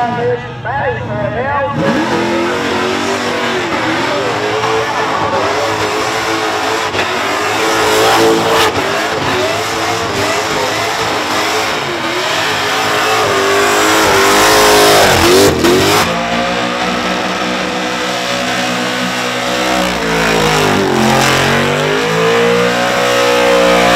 on this batting for LJ